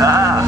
Ah.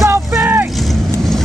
Go big!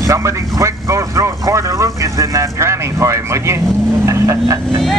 Somebody quick go throw a quarter Lucas in that tranny for him, would you?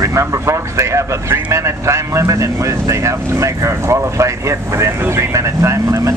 Remember, folks, they have a three-minute time limit in which they have to make a qualified hit within the three-minute time limit.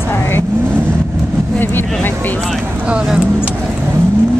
Sorry. I didn't mean to put my face. Oh no.